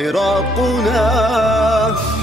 عراقنا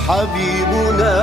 حبيبنا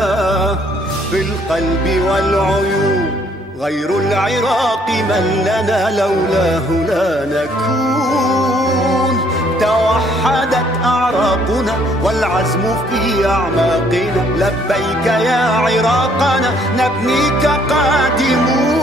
في القلب والعيون. غير العراق من لنا لولاه لا نكون. توحدت أعراقنا والعزم في أعماقنا. لبيك يا عراقنا نبنيك قادمون.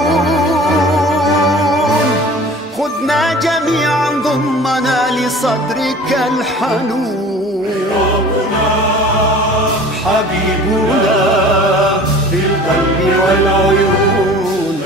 خذنا جميعا ضمنا لصدرك الحنون. حبيبنا في القلب والعيون.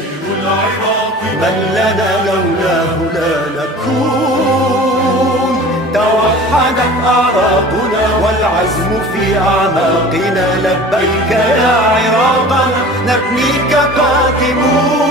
من لنا لولاه لا نكون. توحدت أعراقنا والعزم في أعماقنا. لبيك يا عراقنا نبنيك قادمون.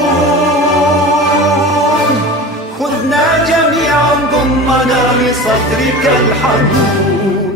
خذنا جميعا ضمنا لصدرك الحنون.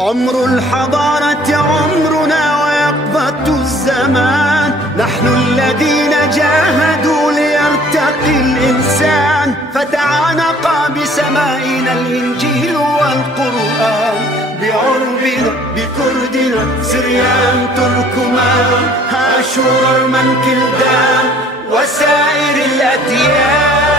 عمر الحضارة عمرنا ويقظة الزمان. نحن الذين جاهدوا ليرتقي الإنسان. فتعانقا بسمائنا الإنجيل والقرآن. بعربنا بكردنا سريان تركمان. هاشور من كلدان وسائر الأديان.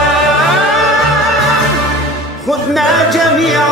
خذنا جميعا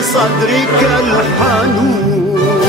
لصدرك الحنون.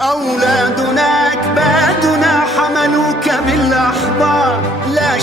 أولادنا أكبادنا حملوك بالأحضان لا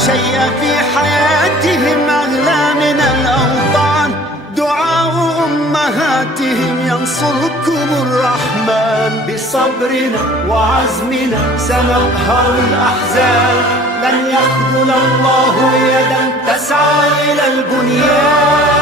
شيء في حياتهم أغلى من الأوطان. دعاء أمهاتهم ينصركم الرحمن. بصبرنا وعزمنا سنقهر الأحزان. لن يخذل الله يدا تسعى إلى البنيان.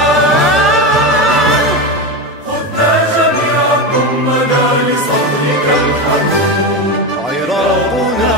عراقنا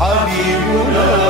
حبيبنا.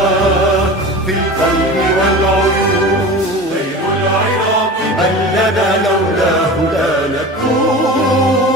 لنا لولاه لا نكون.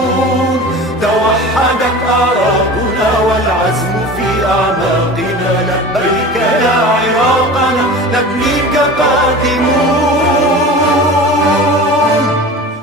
توحدت أعراقنا والعزم في أعماقنا. لبيك يا عراقنا نبنيك قادمون.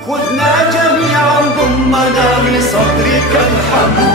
خذنا جميعا ضمنا لصدرك الحنون